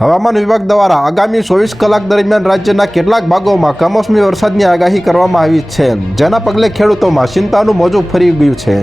હવામાન વિભાગ દ્વારા આગામી ચોવીસ કલાક દરમિયાન રાજ્યના કેટલાક ભાગોમાં કમોસમી વરસાદની આગાહી કરવામાં આવી છે. જેના પગલે ખેડૂતોમાં ચિંતાનું મોજું ફરી ગયું છે.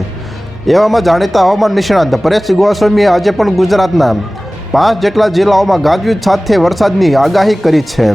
એવામાં જાણીતા હવામાન નિષ્ણાંત પરેશ ગોસ્વામીએ આજે પણ ગુજરાતના પાંચ જેટલા જિલ્લાઓમાં ગાજવીજ સાથે વરસાદની આગાહી કરી છે.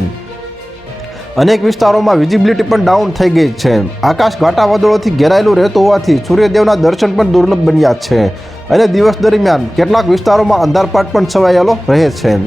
અનેક વિસ્તારોમાં વિઝિબિલિટી પણ ડાઉન થઈ ગઈ છે. આકાશ ઘાટા વાદળોથી ઘેરાયેલું રહેતું હોવાથી સૂર્યદેવના દર્શન પણ દુર્લભ બન્યા છે અને દિવસ દરમિયાન કેટલાક વિસ્તારોમાં અંધારપાટ પણ છવાયેલો રહે છે.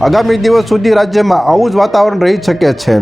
આગામી દિવસ સુધી રાજ્યમાં આવું જ વાતાવરણ રહી શકે છે.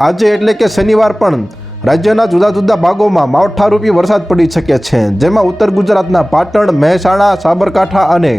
આજે એટલે કે શનિવાર પણ રાજ્યના જુદા જુદા ભાગોમાં માવઠારૂપી વરસાદ પડી શકે છે, જેમાં ઉત્તર ગુજરાતના પાટણ, મહેસાણા, સાબરકાંઠા અને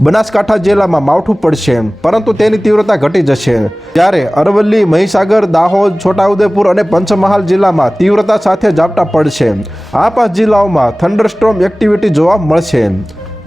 બનાસકાંઠા જિલ્લામાં માવઠું પડશે, પરંતુ તેની તીવ્રતા ઘટી જશે. ત્યારે અરવલ્લી, મહીસાગર, દાહોદ, છોટાઉદેપુર અને પંચમહાલ જિલ્લામાં તીવ્રતા સાથે ઝાપટા પડશે. આ પાંચ જિલ્લાઓમાં થંડરસ્ટ્રોમ એક્ટિવિટી જોવા મળશે.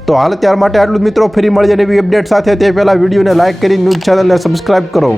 તો હાલ ત્યાર માટે આટલું જ મિત્રો, ફરી મળીએ નવી અપડેટ સાથે. તે પહેલાં વિડીયોને લાઇક કરી ન્યૂઝ ચેનલને સબસ્ક્રાઇબ કરો.